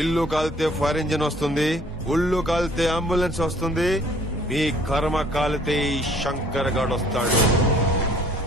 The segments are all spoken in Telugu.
ఇల్లు కాలితే ఫైర్ ఇంజిన్ వస్తుంది ఉల్లు కాలితే అంబులెన్స్ వస్తుంది. మీ కర్మ కాలితే ఈ శంకర్ గాడు వస్తాడు.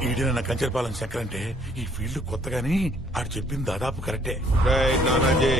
ఈడిన కంచరపాలెం శంకర్ అంటే? ఈ ఫీల్డ్ కొత్తగాని ఆడు చెప్పింది దాదాపు కరెక్టే. రేయ్ నానాజీ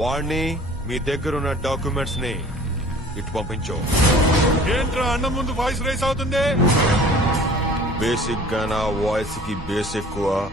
వాణ్ణి మీ దగ్గరున్న డాక్యుమెంట్స్ని ఇటు పంపించు. ఏంట్రా అన్న ముందు వాయిస్ రైస్ అవుతుంది? బేసిక్గా నా వాయిస్కి బేస్ ఎక్కువ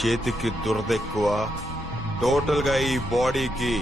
చేతికి దురద ఎక్కువ టోటల్గా ఈ బాడీకి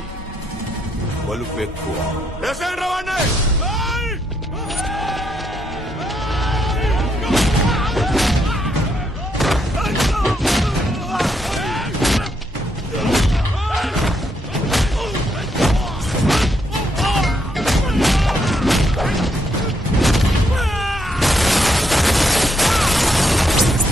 బలుపు ఎక్కువ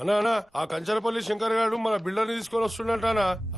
అన్నా అన్నా ఆ కంచరపల్లి శంకర్ గారు మన బిల్డర్ తీసుకొని వస్తుండట.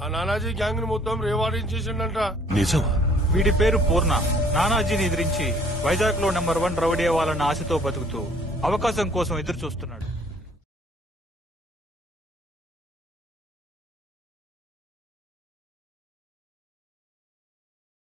ఆ నానాజీ గ్యాంగ్ని మొత్తం రేవాడించేసిండంట నిజమా? వీడి పేరు పూర్ణ. నానాజీని ఎదిరించి వైజాగ్లో నెంబర్ వన్ రౌడీ అవ్వాలన్న ఆశతో బతుకుతూ అవకాశం కోసం ఎదురు చూస్తున్నాడు